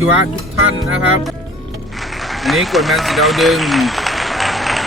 ชีวะทุกท่านนะครับ อันนี้กดแมนสีดาวดึง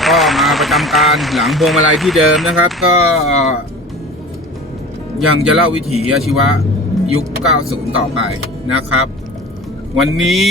ก็มาประจำการหลังพวงมาลัยที่เดิมนะครับ ก็ยังจะเล่าวิถีอาชีวะยุค 90 ต่อไปนะครับ วันนี้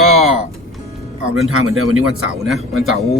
ก็ออกเดินทางเหมือนเดิมวันนี้วันเสาร์นะ วันเสาร์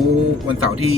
วันเสาร์ที่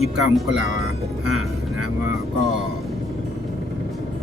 29 29มกราคม65นะว่าก็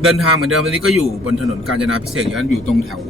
เดินทางเหมือนเดิมวันนี้ก็อยู่บนถนนกาญจนาพิเศษกอยู่นั้นอยู่ตรงแถว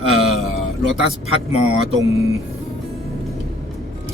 เอ่อโลตัสพัทมอตรง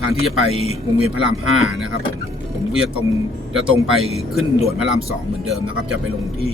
ทางที่จะไปวงเวียนพระรามห้านะครับผมผมก็จะตรงจะตรงไปขึ้นด่วนพระรามสองเหมือนเดิมนะครับ จะไปลงที่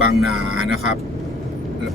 บางนานะครับ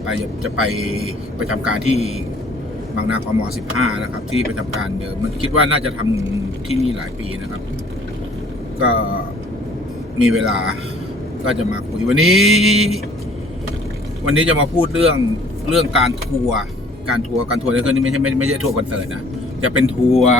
ไปจะไปประจำการที่บางนาคอมสิบห้านะครับ ที่ประจำการเดิมมันคิดว่าน่าจะทำที่นี่หลายปีนะครับ ก็มีเวลา ก็จะมาคุยวันนี้ วันนี้จะมาพูดเรื่องเรื่องการทัวร์การทัวร์การทัวร์ในเครื่องนี้ไม่ใช่ไม่ไม่ใช่ทัวร์คอนเสิร์ตนะจะเป็นทัวร์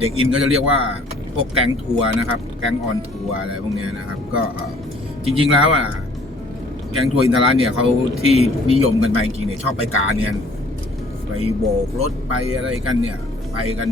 เด็กอินก็จะเรียกว่าพวกแก๊งทัวร์นะครับ แก๊งออนทัวร์อะไรพวกเนี้ยนะครับ ก็จริง ๆ แล้วอะแก๊งทัวร์อินทราเนี่ยเขาที่นิยมกันไปจริงๆเนี่ยชอบไปการเนี่ยไปโบกรถไปอะไรกันเนี่ย ไปกัน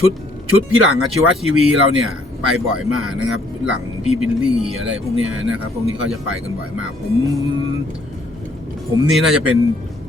ชุดชุดพี่หลังอาชีวะทีวีเราเนี่ย ไปบ่อยมากนะครับ หลังพี่บิลลี่อะไรพวกนี้นะครับ พวกนี้เขาจะไปกันบ่อยมาก ผม ผมนี่น่าจะเป็น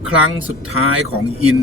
ครั้งสุดท้ายของอิน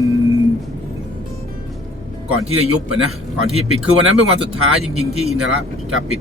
ก่อนที่จะยุบนะก่อนที่ปิดคือวันนั้นเป็นวันสุดท้ายจริง ๆ ที่อินทระจะปิด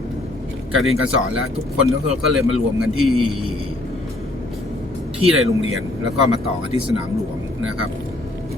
การเรียนการสอนแล้ว ทุกคนก็เลยมารวมกันที่ที่ในโรงเรียน แล้วก็มาต่อกันที่สนามหลวงนะครับ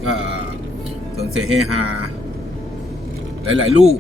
ก็สวนเสเฮฮาหลาย ๆ ลูก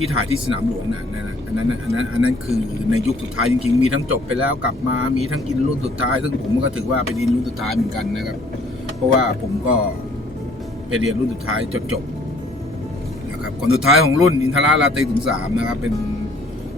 ที่ถ่ายที่สนามหลวงน่ะนั่นอันนั้นอันนั้นอันนั้นคือในยุคสุดท้ายจริงๆ มีทั้งจบไปแล้วกลับมามีทั้งอินรุ่นสุดท้าย ซึ่งผมก็ถือว่าเป็นอินรุ่นสุดท้ายเหมือนกันนะครับ เพราะว่าผมก็ไปเรียนรุ่นสุดท้ายจนจบนะครับคนสุดท้ายของรุ่นอินทราลาตีถึงสามนะครับ เป็น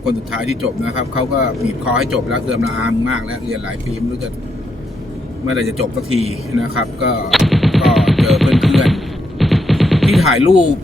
คนสุดท้ายที่จบนะครับเขาก็บีบคอให้จบแล้วเกือมละอามมากแล้วเรียนหลายปีไม่รู้จะเมื่อไหรจะจบสักทีนะครับ ก็ก็เจอเพื่อนๆที่ถ่ายรูป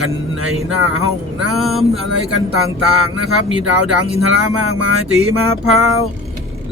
กันในหน้าห้องน้ำอะไรกันต่างๆนะครับ มีดาวดังอินทรามากมาย ตีมะพร้าว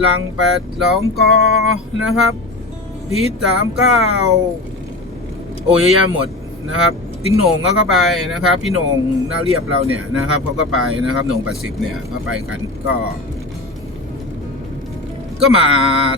หลังแปดหลองกอนะครับพีทสามเก้าโอ้ยเยะแยะหมดนะครับ ติ้งโหน่งก็เข้าไปนะครับ พี่โหน่งหน้าเรียบเราเนี่ยนะครับเขาก็ไปนะครับโหน่งแปดสิบเนี่ยก็ไปกันก็ ก็มา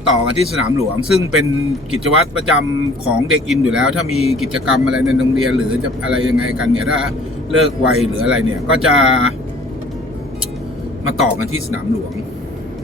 ต่อกันที่สนามหลวง ซึ่งเป็นกิจวัตรประจำของเด็กอินอยู่แล้ว ถ้ามีกิจกรรมอะไรในโรงเรียนหรือจะอะไรยังไงกันเนี่ยถ้าเลิกไวหรืออะไรเนี่ย ก็จะ มาต่อกันที่สนามหลวง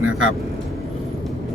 นะครับ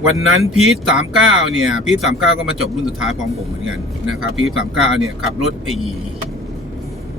วันนั้นพีทสามเก้าเนี่ย พีทสามเก้าก็มาจบรุ่นสุดท้ายพร้อมผมเหมือนกันนะครับพีทสามเก้าเนี่ยขับรถไอ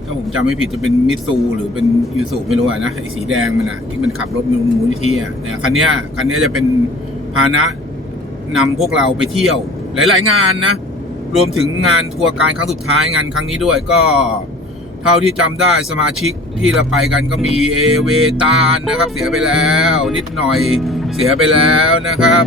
ถ้าผมจำไม่ผิดจะเป็นมิซูหรือเป็นยูสุไม่รู้อะนะไอสีแดงมันอะที่มันขับรถมูลนิธิอะเนี่ยคันเนี้ยคันเนี้ยจะเป็น พาหนะนำพวกเราไปเที่ยว หลาย ๆ งานนะ รวมถึงงานทัวร์การครั้งสุดท้ายงานครั้งนี้ด้วยก็ เท่าที่จำได้สมาชิกที่เราไปกันก็มีเอเวตาลนะครับ เสียไปแล้ว นิดหน่อยเสียไปแล้วนะครับ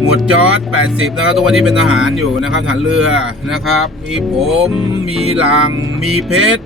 หมวดจอร์ด80 นะครับ ตัววันนี้เป็นทหารอยู่นะครับฐานเรือนะครับ มีผมมีหลัง มีเพชร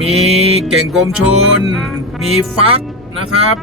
มีเก่งกรมชน มีฟักนะครับ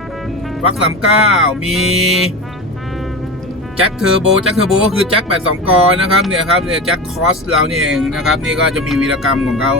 ฟักสามเก้ามีแจ็คเทอร์โบแจ็คเทอร์โบก็คือแจ็คแปดสองกอนะครับเนี่ยครับเนี่ยแจ็คคอสเราเนี่เองนะครับนี่ก็จะมีวีรกรรมของเขา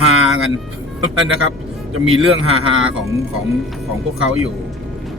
ฮากันนะครับ จะมีเรื่องฮาฮาของของของพวกเขาอยู่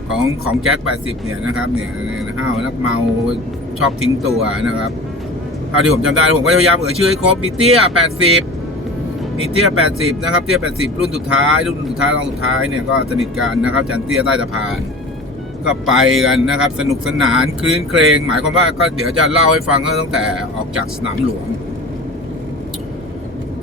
ของของแจ็คแปดสิบเนี่ยนะครับเนี่ยห้าวนักเมาชอบทิ้งตัวนะครับเท่าที่ผมจำได้ผมก็จะพยายามเอ่ยชื่อให้ครบมีเตี้ยแปดสิบ มีเตี้ย 80 นะครับ เตี้ย 80 รุ่นสุดท้าย รุ่นสุดท้ายรองสุดท้ายเนี่ยก็สนิทกันนะครับจันเตี้ยใต้สะพาน ก็ไปกันนะครับ สนุกสนานคลื่นเครง หมายความว่าก็เดี๋ยวจะเล่าให้ฟังตั้งแต่ออกจากสนามหลวง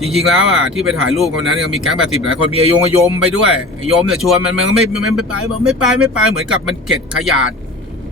จริงๆแล้วอะที่ไปถ่ายรูปกันนั้นมีแก๊งแปดสิบหลายคนมีไอโยงไอโยมไปด้วยอโยมเนี่ยชวนมันมันไม่ไม่ไม่ไปบอกไม่ไปไม่ไปเหมือนกับมันเก็ดขยาด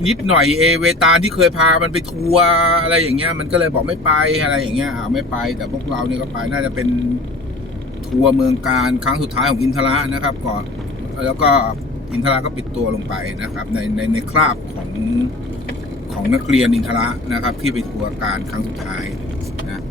นิดหน่อยเอเวตาลที่เคยพามันไปทัวร์อะไรอย่างเงี้ย มันก็เลยบอกไม่ไปอะไรอย่างเงี้ยอ่าไม่ไป แต่พวกเราเนี่ยก็ไปน่าจะเป็น ทัวร์เมืองการครั้งสุดท้ายของอินทระนะครับก่อนแล้วก็อินทระก็ปิดตัวลงไปนะครับในในในคราบของของนักเรียนอินทระนะครับ ที่ไปทัวร์การครั้งสุดท้ายนะ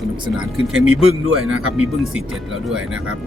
สนุกสนานขึ้นแข่งมีบึ้งด้วยนะครับ มีบึ้ง47แล้วด้วยนะครับ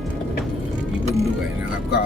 มีบึ้งด้วยนะครับ ก็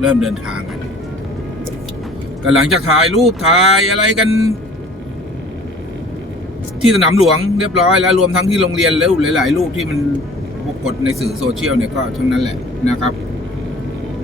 เริ่มเดินทางกันก็หลังจากถ่ายรูปถ่ายอะไรกัน ที่สนามหลวงเรียบร้อยแล้วรวมทั้งที่โรงเรียนแล้วหลาย ๆ รูปที่มัน ปรากฏในสื่อโซเชียลเนี่ยก็ทั้งนั้นแหละนะครับ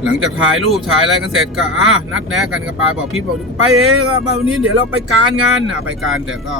หลังจากถ่ายรูปถ่ายอะไรกันเสร็จก็อะนัดแนะกันกับปายบอกพี่บอกไปเองอะวันนี้เดี๋ยวเราไปการงานอะไปการแต่ก็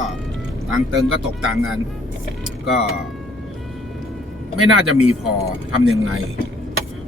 ตังเติงก็ตกตังค์กันก็ ไม่น่าจะมีพอทำยังไง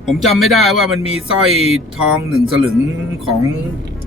ผมจำไม่ได้ว่ามันมีสร้อยทองหนึ่งสลึงของ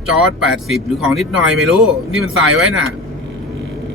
จอร์ดแปดสิบหรือของนิดหน่อยไม่รู้ นี่มันใส่ไว้น่ะ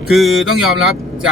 คือต้องยอมรับใจ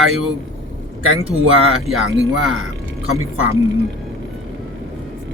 แก๊งทัวร์อย่างหนึ่งว่า เขามีความ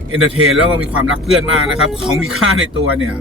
เอนเตอร์เทนแล้วก็มีความรักเพื่อนมากนะครับ ของมีค่าในตัวเนี่ย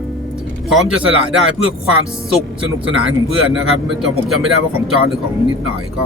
พร้อมจะสละได้เพื่อความสุขสนุกสนานของเพื่อนนะครับจำผมจำไม่ได้ว่าของจอร์ดหรือของนิดหน่อยก็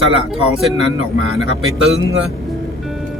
สละทองเส้นนั้นออกมานะครับ ไปตึง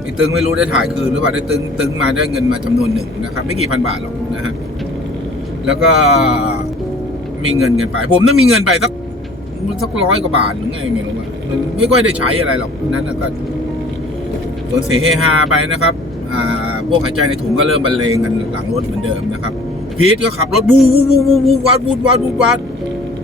ไปตึงไม่รู้ได้ถ่ายคืนหรือเปล่าได้ตึงตึงมาได้เงินมาจำนวนหนึ่งนะครับ ไม่กี่พันบาทหรอกนะฮะแล้วก็มีเงินกันไป ผมต้องมีเงินไปสักสักร้อยกว่าบาทหรือไงไม่รู้มันไม่ค่อยได้ใช้อะไรหรอกนั้นก็ สวนเสเฮฮาไปนะครับอ่าพวกหายใจในถุงก็เริ่มบรรเลงกันหลังรถเหมือนเดิมนะครับ พีทก็ขับรถวูวูวูวูวูวัดวูดวัดวูดวัด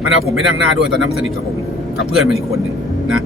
มันเอาผมไปนั่งหน้าด้วยตอนนั้นสนิทกับผมกับเพื่อนมันอีกคนหนึ่งนะ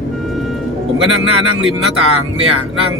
ผมก็นั่งหน้านั่งริมหน้าต่างเนี่ย นั่ง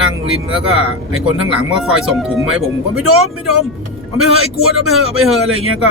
นั่งริมแล้วก็ไอคนข้างหลังมันก็คอยส่งถุงมาให้ผมผมก็ไม่ดมไม่ดมเอาไปเถอะไอ้กวนเอาไปเถอะเอาไปเถอะอะไรเงี้ยก็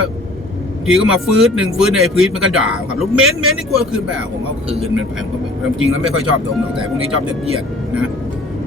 ทีก็มาฟืดหนึ่งฟืดในไอ้พื้นมันก็ด่าครับแล้วเม้นเม้นไอ้กวคืนไปอะผมเอาคืนมันไปผมก็จริงแล้วไม่ค่อยชอบดมหรอกแต่พวกนี้ชอบเยียดเยียนะ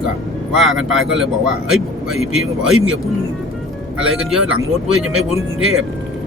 ก็ว่ากันไปก็เลยบอกว่าเอ้ยไอ้พีก็บอกเอ้ยเมียพิ่งอะไรกันเยอะหลังรถเว้ยยังไม่พ้นกรุงเทพ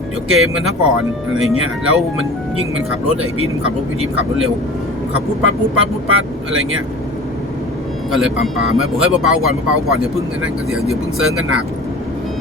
เดี๋ยวเกมกันซะก่อนอะไรเงี้ยแล้วมันยิ่งมันขับรถไอ้พีทมันขับรถพี่ทีมขับรถเร็วขับพูดปัดพูดปัดพูดปัดอะไรเงี้ยก็เลยปามปามไม่บอกให้เบาๆก่อนเบาๆก่อนอย่าพิ่งนั่นก็เดี๋ยวอย่าพิ่งเซิร์งกันหนัก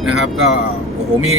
นะครับ ก็โอ้โหมี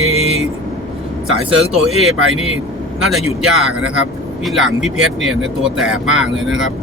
สายเซิร์งตัวเอไปนี่น่าจะหยุดยากนะครับพี่หลังพี่เพชรเนี่ยในตัวแตกมากเลยนะครับ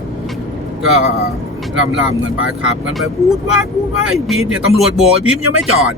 ก็ลำลำๆกันไปขับกันไปพูดว่าพูดว่าพีทเนี่ยตำรวจโบยพีทยังไม่จอด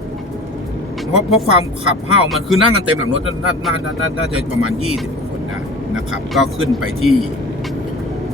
เพราะเพราะความขับเห้ามันคือนั่งกันเต็มหลังรถน่าน่าน่าน่าน่าจะประมาณยี่สิบคนได้นะครับ ก็ขึ้นไปที่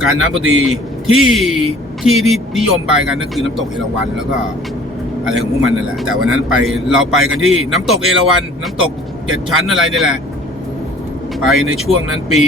การน้ำปดีที่ที่ที่นิยมไปกันก็คือน้ำตกเอราวัณแล้วก็อะไรของพวกมันนั่นแหละแต่วันนั้นไปเราไปกันที่น้ำตกเอราวัณน้ำตก จ็ดชั้นอะไรนี่แหละ ไปในช่วงนั้นปี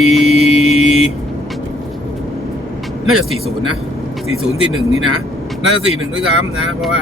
น่าจะ40นะ40 41นี่นะ น่าจะ41ด้วยซ้ำนะ เพราะว่า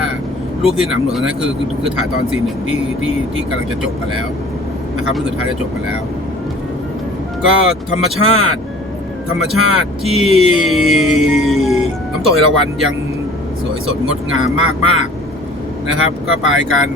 รูปที่หนำหนวดนั้นคือคือคือถ่ายตอน41ที่ที่ที่กำลังจะจบกันแล้วนะครับรูปสุดท้ายจะจบกันแล้ว ก็ธรรมชาติธรรมชาติที่น้ำตกเอราวัณยังสวยสดงดงามมากมากๆนะครับ ก็ไปกัน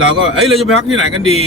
เราก็เอ้ยเราจะไปพักที่ไหนกันดี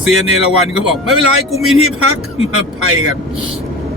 เซียนเอรวัณก็บอก ไม่เป็นไรกูมีที่พักมาไปกัน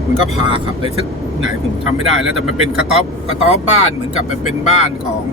มันก็พาขับไปสักไหนผมทำไม่ได้ แล้วแต่มันเป็นกระต๊อบกระต๊อบบ้านเหมือนกับมันเป็นบ้านของ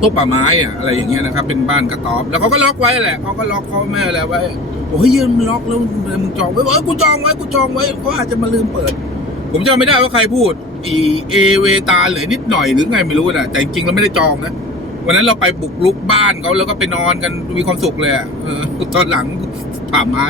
พวกป่าไม้อะอะไรอย่างเงี้ยนะครับ เป็นบ้านกระต๊อบ แล้วเขาก็ล็อกไว้แหละเขาก็ล็อกเขาแม่อะไรไว้โอ้ยยืนล็อกแล้วมึงจองไว้เอ้ยกูจองไว้กูจองไว้เขาอาจจะมาลืมเปิด ผมจำไม่ได้ว่าใครพูดอีเอเวตาเหลือนิดหน่อยหรือไงไม่รู้นะแต่จริงๆเราไม่ได้จองนะ วันนั้นเราไปบุกลุกบ้านเขาแล้วก็ไปนอนกันมีความสุขเลยอะเออตอนหลังป่าไม้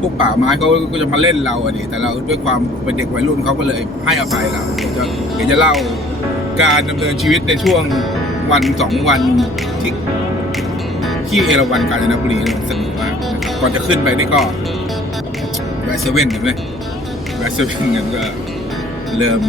พวกป่าไม้เขาก็จะมาเล่นเราอะดิแต่เราด้วยความเป็นเด็กวัยรุ่นเขาก็เลยให้อภัยเราเดี๋ยวจะเดี๋ยวจะเล่าการดำเนินชีวิตในช่วงวันสองวันที่ที่เอราวัณกาญจนบุรีเนี่ยสนุกมากนะครับก่อนจะขึ้นไปนี่ก็แวะเซเว่นเห็นไหมแวะเซเว่นกันก็เริ่ม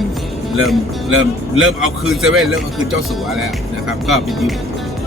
เริ่มเริ่มเริ่มเอาคืนเซเว่นเริ่มเอาคืนเจ้าสัวแล้วนะครับก็ไปยืม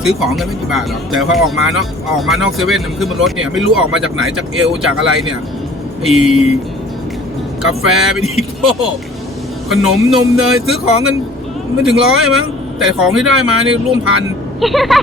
ซื้อของกันไม่กี่บาทหรอกแต่พอออกมาเนาะออกมานอกเซเว่นมันขึ้นบนรถเนี่ยไม่รู้ออกมาจากไหนจากเอวจากอะไรเนี่ยอีกาแฟเป็นอีโก้ขนมนมเนยซื้อของกันไม่ถึงร้อยมั้งแต่ของที่ได้มาเนี่ยร่วมพัน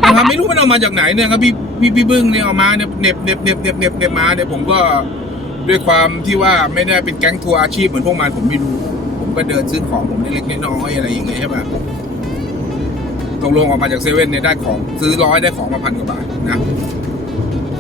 นะครับไม่รู้มันเอามาจากไหนเนี่ยครับพี่พี่พี่บึ้งเนี่ยเอามาเนี่ยเน็บเน็บเน็บเน็บเน็บเน็บมาเนี่ยผมก็ด้วยความที่ว่าไม่ได้เป็นแก๊งทัวร์อาชีพเหมือนพวกมันผมไม่รู้ ก็เดินซื้อของผมเล็กๆน้อยๆอะไรอย่างเงี้ยใช่ปะตกลงออกมาจากเซเว่นเนี่ยได้ของซื้อร้อยได้ของมาพันกว่าบาทนะ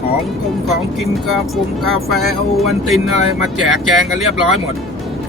ของกงของกินกาแฟกาแฟเอวันตินอะไรมาแจกแจงกันเรียบร้อยหมด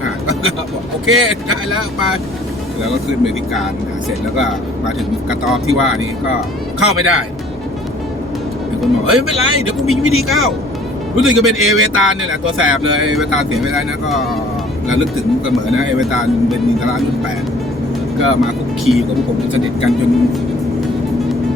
อ่าก็บอกโอเคได้แล้วไปแล้วก็ขึ้นไปที่การเสร็จแล้วก็มาถึงกระตอบที่ว่านี่ก็เข้าไม่ได้มีคนบอกเอ้ยไม่เป็นไรเดี๋ยวกูมีวิธีเข้า รู้สึกจะเป็นเอเวตาเนี่ยแหละตัวแสบเลยเอเวตาเสียไม่ได้นะก็ ระลึกถึงเสมอนะเอเวตาลเป็นนินทรารุ่นแปดก็มาคุกคีกับพวกผมจนสนิทกันจน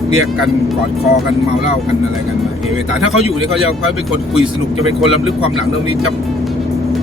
เรียกกันกอดคอกันเมาเหล้ากันอะไรกันมาเอเวตาถ้าเขาอยู่เนี่ยเขาจะเขาเป็นคนคุยสนุกจะเป็นคนล้ำลึกความหลังเรื่องนี้จะ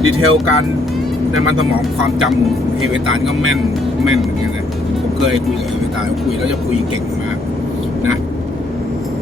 ดีเทลการในมันสมองความจำเอเวตาก็แม่นแม่นอย่างเงี้ยนะผมเคยคุยกับเอเวตาคุยแล้วจะคุยเก่งมากนะ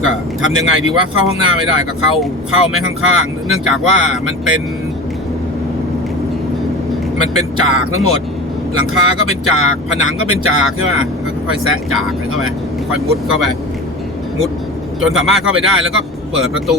ก็ทำยังไงดีว่าเข้าข้างหน้าไม่ได้ก็เข้าเข้าไม่ข้างๆ เนื่องจากว่ามันเป็น มันเป็นจากทั้งหมด หลังคาก็เป็นจากผนังก็เป็นจากใช่ไหมค่อยแซะจากเข้าไปค่อยมุดเข้าไป มุดจนสามารถเข้าไปได้ แล้วก็เปิดประตู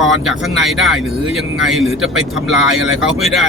กรจากข้างในได้ หรือยังไงหรือจะไปทำลายอะไรเขาไม่ได้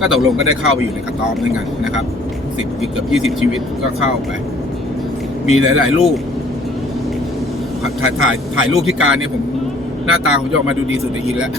ก็ตกลงก็ได้เข้าไปอยู่ในกระต๊อบนั่นกันนะครับสิบเกือบยี่สิบชีวิตก็เข้าไป มีหลาย ๆ รูปถ่ายถ่ายถ่ายรูปที่การเนี่ยผม หน้าตาผมจะออกมาดูดีสุดในอินแล้ว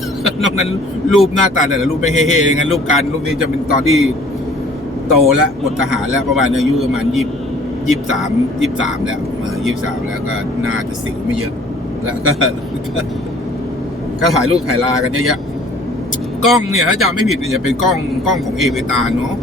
นอกนั้นรูปหน้าตาแต่ละรูปไม่เฮ่ๆอย่างนั้นรูปการรูปนี้จะเป็นตอนที่โตแล้วหมดทหารแล้วประมาณอายุประมาณยี่ยี่สามยี่สามแล้วยี่สามแล้วก็น่าจะสิวไม่เยอะ แล้วก็ก็ก็ถ่ายรูปถ่ายลากันเยอะๆกล้องเนี่ยถ้าจำไม่ผิดเนี่ยจะเป็นกล้องกล้องของเอเวตาเนาะ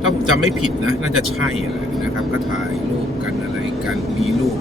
ถ้าผมจำไม่ผิดนะ น่าจะใช่อะไรนะครับ ก็ถ่ายรูปกันอะไรกันมีรูป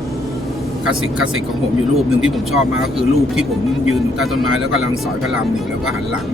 คลาสสิกคลาสสิกของผมอยู่รูปหนึ่งที่ผมชอบมากก็คือรูปที่ผมยืนอยู่ใต้ต้นไม้แล้วกำลังสอยพระรามอยู่แล้วก็หันหลัง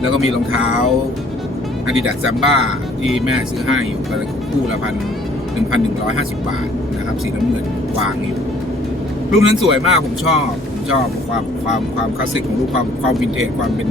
แล้วก็มีรองเท้าอาดิดาสซัมบ้าที่แม่ซื้อให้อยู่กันคู่ละพันหนึ่งพันหนึ่งร้อยห้าสิบบาทนะครับสีน้ำเงินวางอยู่รูปนั้นสวยมากผมชอบผมชอบความความความคลาสสิกของรูปความความวินเทจความเป็น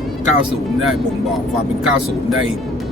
90 ได้บ่งบอกความเป็น 90 ได้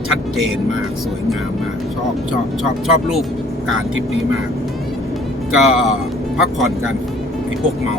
ชัดเจนมากสวยงามมาก ชอบชอบชอบชอบรูปการทริปนี้มาก ก็ พักผ่อนกันไอ้พวกเมา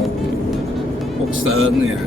พวกเซิร์งเนี่ย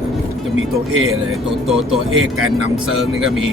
จะมีตัวเอเลยตัวตัวตัวเอแกนนำเซิร์งนี่ก็มี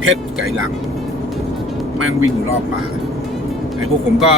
เพชรไก่หลังแม่งวิ่งอยู่รอบป่าไอ้พวกผมก็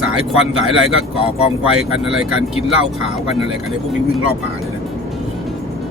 สายควันสายอะไรก็ก่อกองไฟกันอะไรกันกินเหล้าขาวกันอะไรกันไอ้พวกนี้วิ่งรอบป่าเลยนะ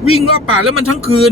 วิ่งรอบป่าแล้วมันทั้งคืน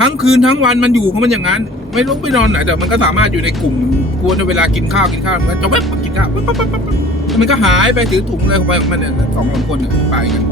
ทั้งคืนทั้งวันมันอยู่ของมันอย่างนั้น ไม่ลงไปนอนไหนแต่มันก็สามารถอยู่ในกลุ่มกวนเวลากินข้าวกินข้าวมันก็จะแวบกินข้าวปั๊บปั๊บปั๊บปั๊บปั๊บแล้ว มันก็หายไปถือถุงอะไรของไปของมันเนี่ยสองสามคนเนี่ยไปกัน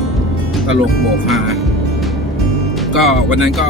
ตลกโบกฮาก็วันนั้นก็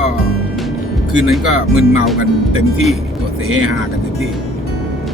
คืนนั้นก็มึนเมากันเต็มที่ตัวเสฮากันเต็มที่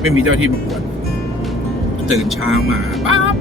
ไม่มีเจ้าที่มากวนตื่นเช้ามาปั๊บ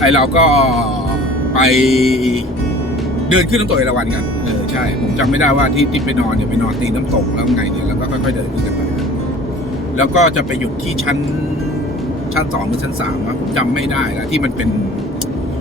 ไอเราก็ไปเดินขึ้นน้ำตกเอราวัณกัน เออใช่ ผมจำไม่ได้ว่าที่ที่ไปนอนเนี่ยไปนอนตีนน้ำตกแล้วไงเนี่ยแล้วก็ค่อยๆเดินขึ้นกันไป แล้วก็จะไปหยุดที่ชั้น ชั้นสองหรือชั้นสามวะผมจำไม่ได้แล้วที่มันเป็น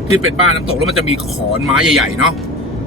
ที่เป็นบ้านน้ำตกแล้วมันจะมีขอนไม้ใหญ่ๆเนาะ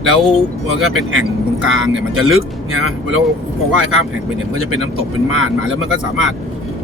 แล้วมันก็เป็นแอ่งตรงกลางเนี่ยมันจะลึกเนี่ยแล้วพอว่ายข้ามแอ่งไปเนี่ยมันก็จะเป็นน้ำตกเป็นม่านมา แล้วมันก็สามารถ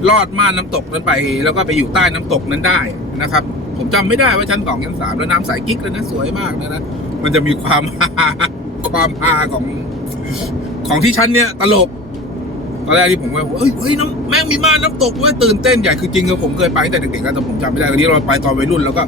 ลอดม่านน้ำตกนั้นไป แล้วก็ไปอยู่ใต้น้ำตกนั้นได้นะครับ ผมจำไม่ได้ว่าชั้นสองชั้นสามแล้วน้ำใสกิ๊กเลยนะสวยมากเลยนะมันจะมีความฮาความฮาของของที่ชั้นเนี่ยตลก ตอนแรกที่ผมว่าเฮ้ยเฮ้ยน้ำแม่งมีม่านน้ำตกว่าตื่นเต้นใหญ่คือจริงคือผมเคยไปตั้งแต่เด็กๆแล้วแต่ผมจำไม่ได้ตอนนี้เราไปตอนวัยรุ่นแล้วก็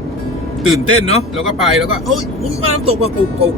ตื่นเต้นเนาะแล้วก็ไปแล้วก็เฮ้ยมีม่านน้ำตกว่ากูกู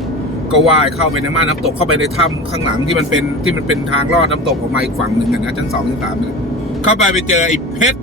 ก็ว่ายเข้าไปในม่านน้ำตกเข้าไปในถ้ำข้างหลังที่มันเป็นที่มันเป็นทางลอดน้ำตกออกมาอีกฝั่งหนึ่งนะชั้นสองชั้นสามเนี่ยเข้าไปไปเจอไอ้เพชร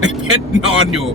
ไอ้เพชรนอนอยู่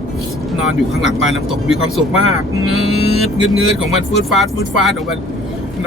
นอนอยู่ข้างหลังบ้านน้ำตกมีความสุขมากเงืดเงืดเงืดของมันฟืดฟาดฟืดฟาดของมัน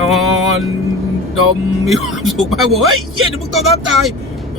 นอน ดมมีความสุขมากบอกเฮ้ยเยเดี๋ยวมึงต้องรับตาย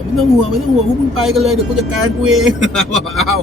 ไม่ต้องห่วงไม่ต้องห่วงพวกมึงไปกันเลยเดี๋ยวกูจัดการกูเองบอกเอา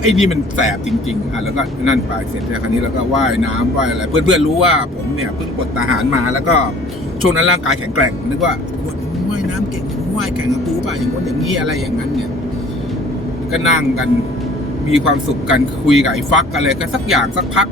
ไอ้นี่มันแสบจริง ๆอะแล้วก็นั่นไปเสร็จแล้วคราวนี้แล้วก็ว่ายน้ำว่ายอะไรเพื่อนๆรู้ว่าผมเนี่ยเพิ่งปลดทหารมาแล้วก็ช่วงนั้นร่างกายแข็งแกร่งนึกว่าว่ายน้ำเก่งว่ายแข่งกับกูป่ะอย่างนู้นอย่างนี้อะไรอย่างนั้นเนี่ย ก็นั่งกันมีความสุขกันคุยกับไอ้ฟักอะไรก็สักอย่างสักพัก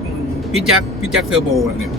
พี่แจ็คพี่แจ็คเทอร์โบเนี่ย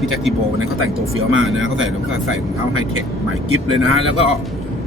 พี่แจ็คทีโบนะเขาแต่งตัวเฟี้ยวมากนะเขาใส่รองเท้าใส่รองเท้าไฮเทคใหม่กิฟเลยนะแล้วก็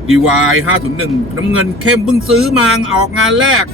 ดีวายห้าศูนย์หนึ่งน้ำเงินเข้มเพิ่งซื้อมาออกงานแรก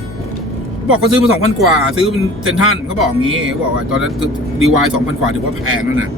บอกเขาซื้อมาสองพันกว่า ซื้อเป็นเซนทันเขาบอกงี้เขาบอกว่าตอนนั้นดีวายสองพันกว่าถือว่าแพงแล้วนะ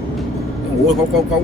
โอ้โหเขาเขาเขา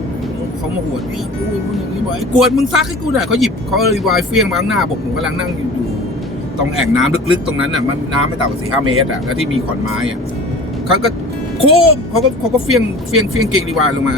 เขามาหวดเนี่ยกูมึงอย่างนี้บอกไอ้กวดมึงซักให้กูหน่อยเขาหยิบเขาดีวายเฟี้ยงมาข้างหน้าผมผมกำลังนั่งอยู่ตรงแอ่งน้ำลึกๆ ตรงนั้นน่ะมันน้ำไม่ต่ำกว่าสี่ห้าเมตรอะแล้วที่มีขอนไม้อะเขาก็ โคมเขาก็เขาก็เฟี้ยงเฟี้ยงเฟี้ยงเกงดีวายลงมา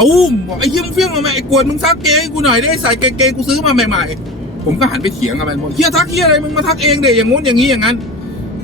ตูมบอกไอ้เหี้ยมึงเฟี้ยงมาไหมไอ้กวนมึงซักเกงให้กูหน่อยได้ใส่เกงเกงกูซื้อมาใหม่ ๆ ผมก็หันไปเถียงกับมันบอกเฮียทักเฮียอะไรมึงมาทักเองเดยอย่างงู้นอย่างนี้อย่างนั้น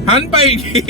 หันไปอีกที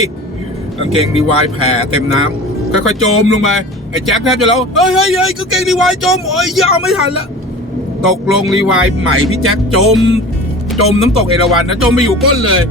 กางเกงดีวายแผ่เต็มน้ำค่อยๆโจมลงไปไอ้แจ็คแทบจะแล้วเฮ้ยเฮ้ยเฮ้ยกางเกงดีวายจมโอ้ยยาวไม่ทันละตกลงรีวายใหม่พี่แจ็คจม จมน้ำตกเอราวัณนะจมไปอยู่ก้นเลย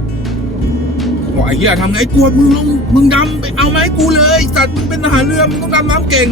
บอกไอ้เหี้ยทำไงกลัวมึงลง มึงดำไปเอาไหมาให้กูเลยสัตว์มึงเป็นทหารเรือมึงต้องดำน้ำเก่ง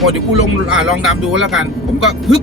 บอกเดี๋ยวกูลงอ่าลองดำดูแล้วกัน ผมก็ฮึบ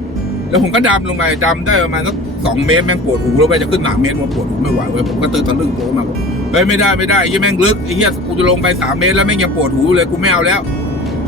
แล้วผมก็ดำลงไปดำได้ประมาณสักสองเมตรแม่งปวดหูแล้วไปจะขึ้นสามเมตรมันปวดหูไม่ไหวเว้ยผมก็ตื่นตะลึงโผล่มาบอกเฮ้ยไม่ได้ไม่ได้ไอ้แม่งลึกไอ้เหี้ยกูจะลงไปสามเมตรแล้วแม่งยังปวดหูเลยกูไม่เอาแล้ว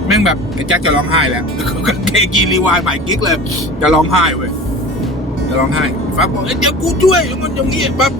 แม่งแบบไอ้แจ็คจะร้องไห้แหล้วกางเกงยีนรีวายใหม่กิ๊กเลยจะร้องไห้เว้ยจะร้องไห้ฟักบอกเอ้เดี๋ยวกูช่วยมันอย่างงี้ปั๊บ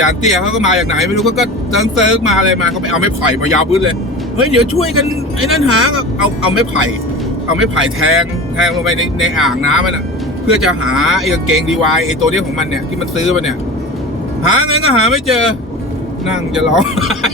จารย์เตี้ยเขาก็มาจากไหนไม่รู้ก็ก็เซิร์งเซิร์กมาอะไรมาเขาไปเอาไม้ไผ่มายาวพื้นเลยเฮ้ยเดี๋ยวช่วยกันไอ้นั่นหาเอาเอาไม้ไผ่ เอาไม้ไผ่แทงแทงลงไปในในอ่างน้ำมันอะ เพื่อจะหาไอ้กางเกงดีวายไอ้ตัวเนี้ยของมันเนี่ยที่มันซื้อมาเนี่ย หาไงก็หาไม่เจอ นั่งจะร้องไห้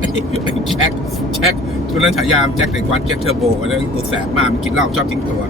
ไอ้แจ็คแจ็คตัวนั้นฉายามแจ็คเด็กวัดแจ็คเทอร์โบอันนั้นตัวแสบมากมันกินเหล้าชอบทิ้งตัว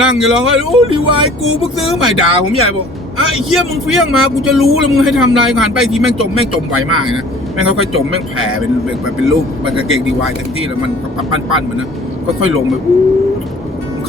นั่งอยู่ร้องไห้โอ้รีวายกูเพิ่งซื้อใหม่ด่าผมใหญ่บอก อะไอ้เหี้ยมึงเฟี้ยงมากูจะรู้แล้วมึงให้ทำรายงานไปทีแม่งจมแม่งจมไวมากเลยนะแม่งค่อยๆจมแม่งแผ่เป็นเป็นเป็นรูปเป็นกางเกงดีวายเต็มที่แล้วมันปั้นปั้นๆมันนะค่อยๆลงไปอู้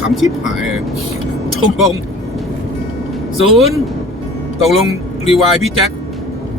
ขำชิบหายตกลงศูนย์ตกลงรีวายพี่แจ็ค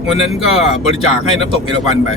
วันนั้นก็บริจาคให้น้ำตกเอราวัณไป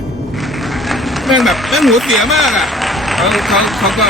แม่งแบบแม่งหัวเสียมากอะเขาเขาเขาก็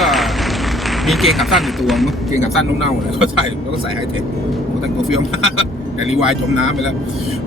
มีเกงขาสั้นอยู่ตัวมั้งเกงขาสั้นนุ่มเน่าเลยเขาใส่แล้วก็ใส่ไฮเทคโอ้แต่งตัวเฟี้ยวมากแต่รีวายจมน้ำไปแล้ว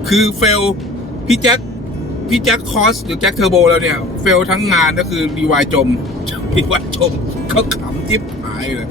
คือเฟลพี่แจ็คพี่แจ็คคอสหรือแจ็คเทอร์โบแล้วเนี่ย เฟลทั้งงานก็คือรีวายจมรีวายจมเขาขำจิ๊บหายเลย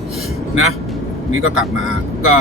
นะ นี่ก็กลับมาก็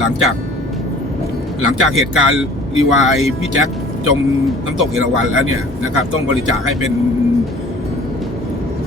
หลังจาก หลังจากเหตุการณ์รีวายพี่แจ็คจมน้ำตกเอราวัณแล้วเนี่ยนะครับ ต้องบริจาคให้เป็น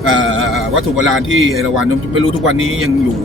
เอ่อ วัตถุโบราณที่เอราวัณไม่รู้ทุกวันนี้ยังอยู่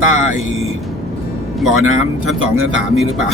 ใต้บ่อน้ำชั้นสองชั้นสามนี้หรือเปล่า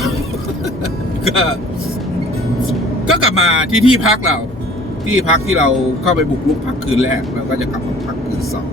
ก็ก็กลับมาที่ที่พักเรา ที่พักที่เราเข้าไปบุกรุกพักคืนแรกเราก็จะกลับมาพักคืนสอง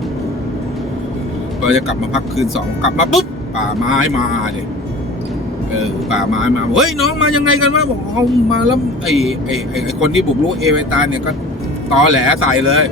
เราจะกลับมาพักคืนสองกลับมาปุ๊บป่าไม้มาเนี่ยเออป่าไม้มาเฮ้ยน้องมายังไงกันวะบอกเอามาแล้วไอ้ไอ้ไอ้คนที่บุกรุกเอเวตาเนี่ยก็ตอแหลใส่เลย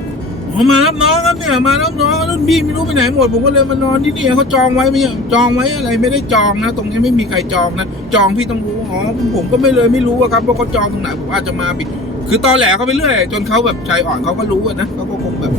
มารับน้องครับเนี่ย มารับน้องรุ่นพี่ไม่รู้ไปไหนหมด ผมก็เลยมานอนที่นี่เขาจองไว้ไม่จองไว้อะไรไม่ได้จองนะ ตรงนี้ไม่มีใครจองนะ จองพี่ต้องรู้อ๋อผมก็ไม่เลยไม่รู้อะครับว่าเขาจองตรงไหนผมอาจจะมาผิดคือตอแหลเขาไปเรื่อยจนเขาแบบใจอ่อนเขาก็รู้อะนะเขาก็คงแบบ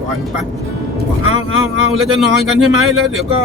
ปล่อยไปเอาเอาเอาแล้วจะนอนกันใช่ไหมแล้ว เดี๋ยวก็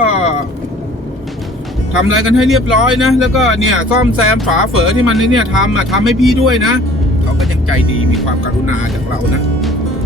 ทำอะไรกันให้เรียบร้อยนะ แล้วก็เนี่ยซ่อมแซมฝาเฝอที่มันเนี่ยทำอะทำให้พี่ด้วยนะ เขาก็ยังใจดีมีความกรุณาจากเรานะ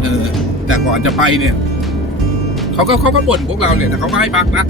เออ แต่ก่อนจะไปเนี่ยเขาก็เขาก็บ่นพวกเราเนี่ยแต่เขาก็ให้พักนะ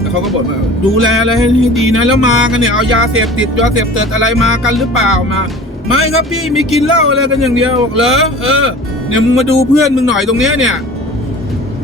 แต่เขาก็บ่นว่าดูแลอะไรให้ดีนะแล้วมากันเนี่ยเอายาเสพติดยาเสพติดอะไรมากันหรือเปล่ามาไม่ครับพี่มีกินเหล้าอะไรกันอย่างเดียวบอกเหรอเออเนี่ยมึงมาดูเพื่อนมึงหน่อยตรงเนี้ยเนี่ย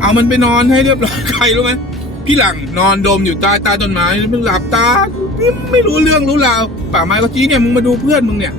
เอามันไปนอนให้เรียบร้อยใครรู้ไหมพี่หลังนอนดมอยู่ใต้ใต้ต้นไม้มึงหลับตาพี่ไม่รู้เรื่องรู้ราวป่าไม้ก็ชี้เนี่ยมึงมาดูเพื่อนมึงเนี่ย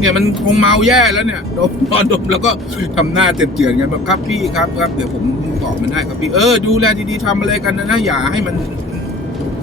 เนี่ยมันคงเมาแย่แล้วเนี่ยดมนอนดมแล้วก็ทำหน้าเจือนเจือนๆกันแบบครับพี่ครับครับเดี๋ยวผมบอกมันให้ครับพี่เออดูแลดีๆทำอะไรกันนะนะอย่าให้มัน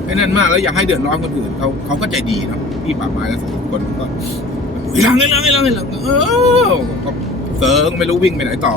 ไอ้นั่นมากแล้วอย่าให้เดือดร้อนคนอื่นเขาเขาก็ใจดีนะพี่ป่าไม้แล้วสองคนก็ไอ้ลังไอ้ลังไอ้ลังไอ้หลังเออเซิร์งไม่รู้วิ่งไปไหนต่อ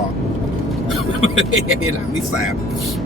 ไอ้หลังนี่แสบ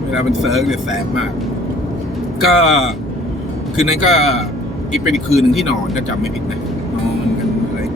เวลามันเซิร์งเนี่ยแสบมาก ก็คืนนั้นก็อีกเป็นอีกคืนหนึ่งที่นอนถ้าจำไม่ผิดนะนอน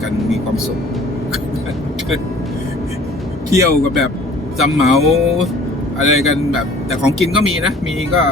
กันมีความสุขเที่ยวกับแบบจำเหมาอะไรกันแบบ แต่ของกินก็มีนะ มีก็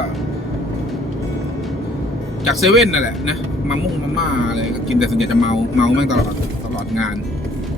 จากเซเว่นนั่นแหละนะมามุ่งมาม่าอะไรก็กินแต่ส่วนใหญ่จะเมาเมาแม่งตลอดตลอดงาน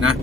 นะ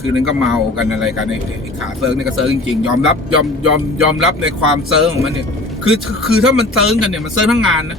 คืนนั้นก็เมากันอะไรกันไอ้ไอ้ขาเซิร์งเนี่ยก็เซิร์งจริงๆยอมรับ ยอมยอมยอมรับในความเซิร์งของมันเนี่ย คือคือถ้ามันเซิร์งกันเนี่ยมันเซิร์งทั้งงานนะ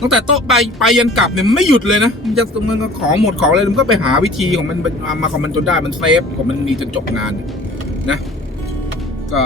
ตั้งแต่โต๊ะไปไปยันกลับเนี่ยมันไม่หยุดเลยนะมันจะมันก็ของหมดของอะไรมันก็ไปหาวิธีของมันมาของมันจนได้มันเซฟของมันมีจนจบงานนะก็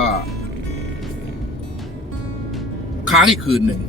ค้างอีกคืนหนึ่ง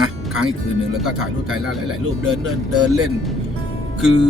นะค้างอีกคืนหนึ่งแล้วก็ถ่ายรูปถ่ายล่าหลาย ๆ รูปเดินเดินเดินเล่น คือ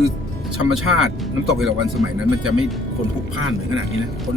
ธรรมชาติน้ำตกเอราวัณสมัยนั้น มันจะไม่คนพลุกพล่านเหมือนขนาดนี้นะคน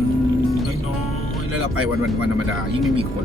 น้อยๆแล้วเราไปวันวันวันธรรมดายิ่งไม่มีคน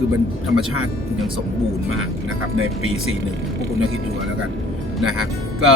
คือเป็นธรรมชาติยังสมบูรณ์มากนะครับ ในปี 41 พวกคุณต้องคิดดูแล้วกันนะฮะก็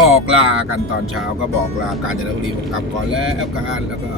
บอกลากันตอนเช้าก็บอกลาการจนบุรีผมกลับก่อนแล้วกันแล้วก็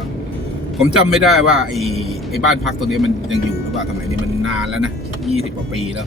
ผมจำไม่ได้ว่าไอ้ไอ้บ้านพักตัวนี้มันยังอยู่หรือเปล่าสมัยนี้มันนานแล้วนะยี่สิบกว่าปีแล้ว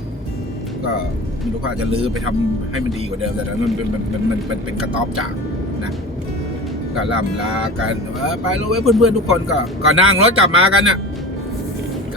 ก็ไม่รู้ว่าจะลื้อไปทำให้มันดีกว่าเดิมแต่นั้นมันเป็นมันมันมันเป็นเป็นกระต๊อบจากนะก็ล่ำลากันไปแล้วเว้เพื่อนๆทุกคนก็ก็นั่งรถกลับมากันเนี่ย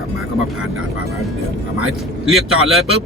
บมาก็มาผ่านด่านป่าไม้เดิมป่าไม้เรียกจอดเลยปุ๊บ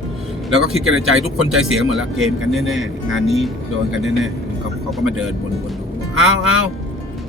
แล้วก็คิดกันในใจทุกคนใจเสียหมดแล้วเกมกันแน่ๆงานนี้โดนกันแน่ๆเขาเขาก็มาเดินวนๆดูอ้าวอ้าว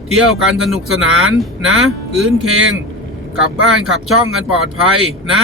เที่ยวกันสนุกสนานนะคืนเคงกลับบ้านขับช่องกันปลอดภัยนะ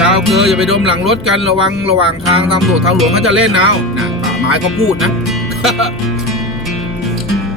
ดาวเพออย่าไปดมหลังรถกันระวังระหว่างทางตำรวจทางหลวงเขาจะเล่นเอานะป่าไม้เขาพูดนะ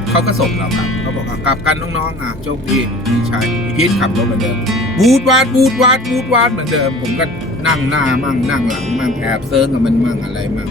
เขาก็ส่งเรากลับเขาบอกกลับกันน้องๆอะโชคดีมีชัยพี่พีทขับรถเหมือนเดิม บูดวาดบูดวาดบูดวาดเหมือนเดิม ผมก็นั่งหน้ามั่งนั่งหลังมั่งแอบเซิร์งกับมันมั่งอะไรมั่ง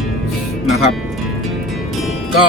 นะครับ ก็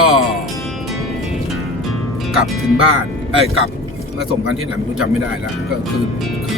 กลับถึงบ้าน เอ้ยกลับมาส่งกันที่ไหนไม่รู้จำไม่ได้แล้วก็คือ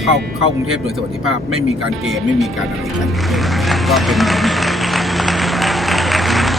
เข้าเข้ากรุงเทพโดยสวัสดิภาพ ไม่มีการเกมไม่มีการอะไรกันก็เป็น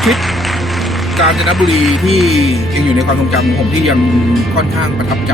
ทริปกาญจนบุรีที่ยังอยู่ในความทรงจำของผมที่ยังค่อนข้างประทับใจ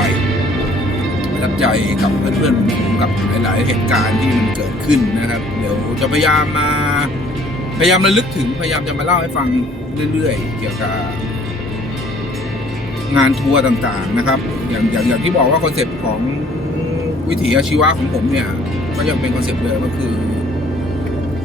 ประทับใจกับเพื่อนๆผมกับหลายๆเหตุการณ์ที่มันเกิดขึ้นนะครับ เดี๋ยวจะพยายามมาพยายามระลึกถึงพยายามจะมาเล่าให้ฟังเรื่อยๆ เกี่ยวกับงานทัวร์ต่างๆนะครับ อย่างอย่างอย่างที่บอกว่าคอนเซปต์ของวิถีอาชีวะของผมเนี่ย ก็ยังเป็นคอนเซปต์เดิมก็คือ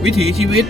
วิถีชีวิต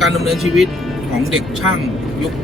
การดำเนินชีวิตของเด็กช่างยุค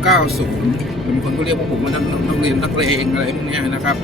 90บางคนก็เรียกว่าผมว่านักนักเรียนนักเลงอะไรพวกนี้นะครับ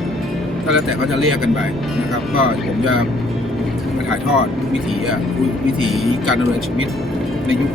ก็แล้วแต่เขาจะเรียกกันไปนะครับ ก็ผมจะมาถ่ายทอดวิถีอะวิถีการดำเนินชีวิตในยุค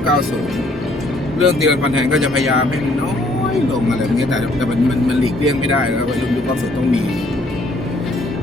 90 เรื่องตีรันพันแทงก็จะพยายามให้มันน้อยลงอะไรพวกนี้ยแต่แต่มันมันมันหลีกเลี่ยงไม่ได้แล้ววัยรุ่นยุค90ต้องมี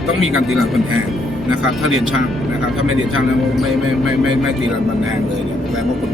ต้องมีการตีรันพันแทงนะครับ ถ้าเรียนช่างนะครับ ถ้าไม่เรียนช่างแล้วไม่ไม่ไม่ไม่ไม่ตีรันพันแทงเลยเนี่ยแปลว่าคุณ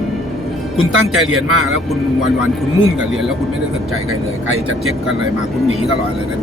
คุณตั้งใจเรียนมากแล้วคุณวันวันคุณมุ่งกับเรียนแล้วคุณไม่ได้สนใจใครเลยใครจะเช็คกันอะไรมาคุณหนีตลอดอะไรนั้น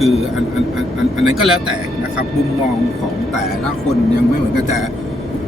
คืออันอันอันอันอันนั้นก็แล้วแต่นะครับมุมมองของแต่ละคนยังไม่เหมือนกันแต่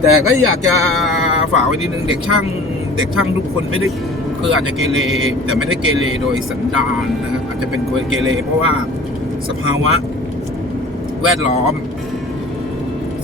แต่ก็อยากจะฝากไว้นิดนึงเด็กช่างเด็กช่างทุกคนไม่ได้คืออาจจะเกเรแต่ไม่ได้เกเรโดยสันดานนะครับอาจจะเป็นคนเกเรเพราะว่าสภาวะแวดล้อม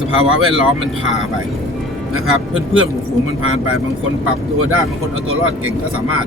สภาวะแวดล้อมมันพาไปนะครับ เพื่อนๆฝูงมันผ่านไปบางคนปรับตัวได้บางคนเอาตัวรอดเก่งก็สามารถ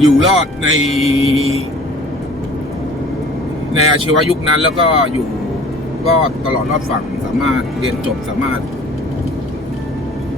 อยู่รอดใน ในอาชีวะยุคนั้นแล้วก็อยู่รอดตลอดรอดฝั่งสามารถเรียนจบสามารถ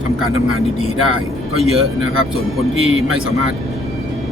ทำการทำงานดี ๆ ได้ ก็เยอะนะครับ ส่วนคนที่ไม่สามารถ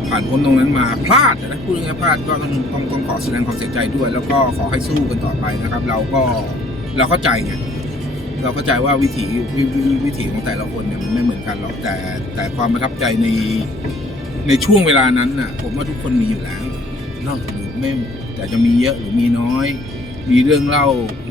ผ่านพ้นตรงนั้นมาพลาดนะพูดง่ายๆพลาดก็ต้องต้องต้องขอแสดงความเสียใจด้วย แล้วก็ขอให้สู้กันต่อไปนะครับ เราก็เราเข้าใจไงเราเข้าใจว่าวิถีวิวิวิถีของแต่ละคนเนี่ยมันไม่เหมือนกันหรอกแต่แต่ความประทับใจในในช่วงเวลานั้นน่ะ ผมว่าทุกคนมีอยู่แล้วนอกหรือไม่ แต่จะมีเยอะหรือมีน้อย มีเรื่องเล่า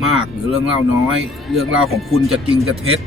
มากหรือเรื่องเล่าน้อย เรื่องเล่าของคุณจะจริงจะเท็จ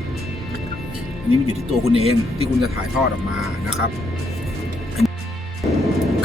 อันนี้มันอยู่ที่ตัวคุณเองที่คุณจะถ่ายทอดออกมานะครับ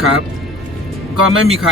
ครับ ก็ไม่มีใคร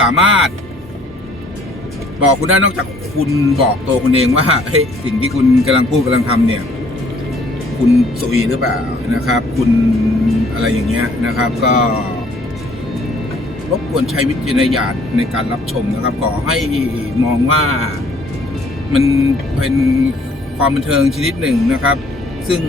สามารถ บอกคุณได้นอกจากคุณบอกตัวคุณเองว่าเฮ้ยสิ่งที่คุณกำลังพูดกำลังทำเนี่ย คุณสุยหรือเปล่านะครับ คุณอะไรอย่างเงี้ยนะครับ ก็ รบกวนใช้วิจารณญาณในการรับชมนะครับ ขอให้มองว่ามันเป็นความบันเทิงชนิดหนึ่งนะครับ ซึ่ง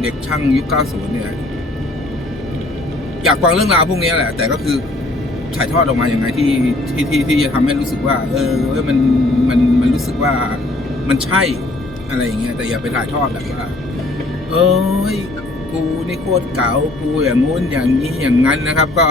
เด็กช่างยุค 90 เนี่ย อยากฟังเรื่องราวพวกนี้แหละ แต่ก็คือถ่ายทอดออกมาอย่างไรที่ที่ที่ที่จะทำให้รู้สึกว่า เออมันมันมันรู้สึกว่ามันใช่อะไรอย่างเงี้ยแต่อย่าไปถ่ายทอดแบบว่าเอ้ยกูนี่โคตรเก๋ากูอย่างงู้นอย่างนี้อย่างนั้นนะครับ ก็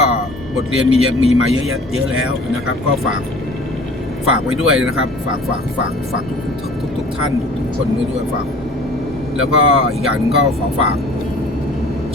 บทเรียนมีมีมาเยอะแยะเยอะแล้วนะครับ ก็ฝากฝากไว้ด้วยนะครับ ฝากฝากฝากฝากทุกทุกทุกทุกท่านทุกทุกคนไว้ด้วยฝาก แล้วก็อีกอย่างหนึงก็ขอฝาก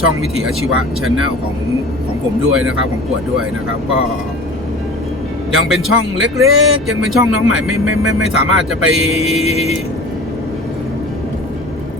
ช่องวิถีอาชีวะช anel ของของผมด้วยนะครับ ของปวดด้วยนะครับ ก็ ยังเป็นช่องเล็ก ๆ ยังเป็นช่องน้องใหม่ไม่ไม่ไม่ไม่สามารถจะไป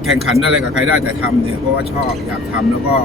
แข่งขันอะไรกับใครได้แต่ทำเนี่ยเพราะว่าชอบอยากทำแล้วก็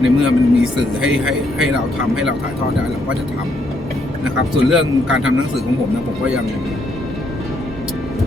ในเมื่อมันมีสื่อให้ให้ให้เราทำให้เราถ่ายทอดได้เราก็จะทำนะครับ ส่วนเรื่องการทำหนังสือของผมนะผมก็ยัง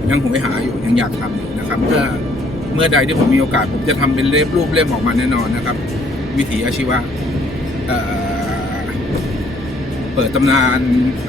ยังผมไปหาอยู่ยังอยากทำอยู่นะครับเมื่อเมื่อใดที่ผมมีโอกาส ผมจะทำเป็นเล่มรูปเล่มออกมาแน่นอนนะครับ วิถีอาชีวะเเปิดตำนาน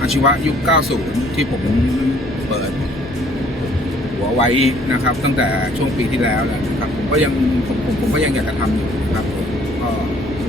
อาชีวะยุค 90 ที่ผมเปิดหัวไว้นะครับ ตั้งแต่ช่วงปีที่แล้วแหละนะครับ ผมก็ยังผมผมผมก็ยังอยากจะทำอยู่นะครับผมก็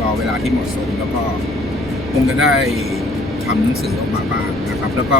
รอเวลาที่เหมาะสม แล้วก็คงจะได้ทำหนังสือออกมาบ้างนะครับ แล้วก็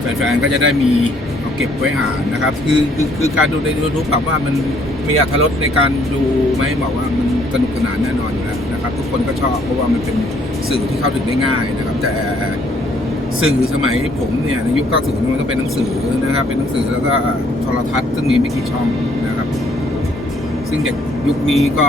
แฟนๆก็จะได้มีเอาเก็บไว้อ่านนะครับ คือคือคือการดูในยูทูบแบบว่ามันมีอรรถรสในการดูไหมบอกว่ามันสนุกสนานแน่นอนอยู่แล้วนะครับ ทุกคนก็ชอบเพราะว่ามันเป็นสื่อที่เข้าถึงได้ง่ายนะครับ แต่สื่อสมัยผมเนี่ยในยุค 90 มันก็เป็นหนังสือนะครับ เป็นหนังสือแล้วก็โทรทัศน์ซึ่งมีไม่กี่ช่องนะครับ ซึ่งเด็กยุคนี้ก็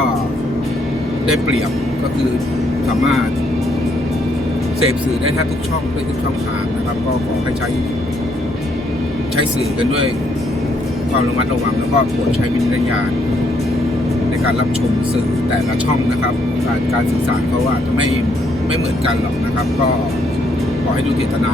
ได้เปรียบ ก็คือสามารถเสพสื่อได้แทบทุกช่องได้ทุกช่องทางนะครับ ก็ขอให้ใช้ ใช้สื่อกันด้วยความระมัดระวัง แล้วก็โปรดใช้วิจารณญาณในการรับชมสื่อแต่ละช่องนะครับ การการสื่อสารเขาอาจจะไม่ไม่เหมือนกันหรอกนะครับ ก็ขอให้ดูเจตนา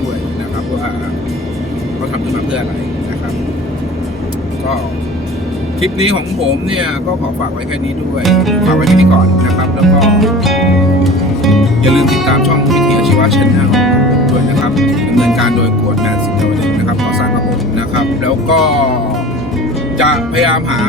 ด้วยนะครับ ว่าเขาทำขึ้นมาเพื่ออะไรนะครับ ก็คลิปนี้ของผมเนี่ยก็ขอฝากไว้แค่นี้ด้วย ฝากไว้แค่นี้ก่อน โดยกวดแมนสิงห์ดาวดึงนะครับก่อสร้างกับผมนะครับ แล้วก็จะพยายามหา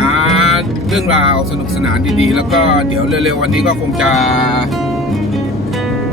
เรื่องราวสนุกสนานดีๆ แล้วก็เดี๋ยวเร็วๆวันนี้ก็คงจะ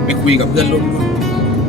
ไปคุยกับเพื่อนร่วมรุ่น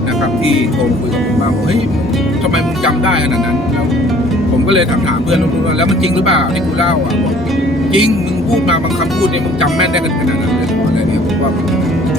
นะครับ ที่โทรคุยกับผมว่าเฮ้ยทำไมมึงจำได้ขนาดนั้นแล้วผมก็เลยถามถามเพื่อนร่วมรุ่นว่าแล้วมันจริงหรือเปล่าที่กูเล่าอะบอกจริงมึงพูดมาบางคำพูดเนี่ยมึงจำแม่นได้ขนาดนั้นเลยเหรออะไรเนี่ยผมว่า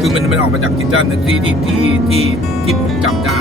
คือมันมันออกมาจากจิตใจนึกที่ที่ที่ที่ที่ผมจำได้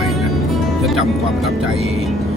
จะจำความประทับใจ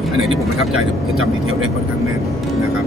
อันไหนที่ผมประทับใจจะจำดีเทลได้ค่อนข้างแม่นนะครับ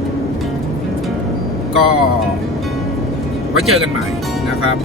ก็ไว้เจอกันใหม่นะครับ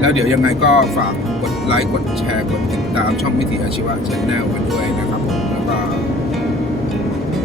แล้วเดี๋ยวยังไงก็ฝากกดไลค์กดแชร์กดติดตามช่องวิถีอาชีวะชแนลกันด้วยนะครับผมแล้วก็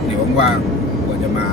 เดี๋ยวว่างๆก็จะมา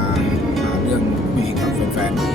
หาเรื่องคุยกับแฟนๆใหม่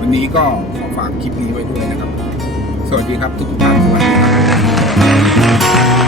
วันนี้ก็ขอฝากคลิปนี้ไว้ด้วยนะครับ สวัสดีครับทุกท่านสวัสดีครับ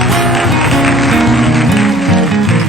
Thank you.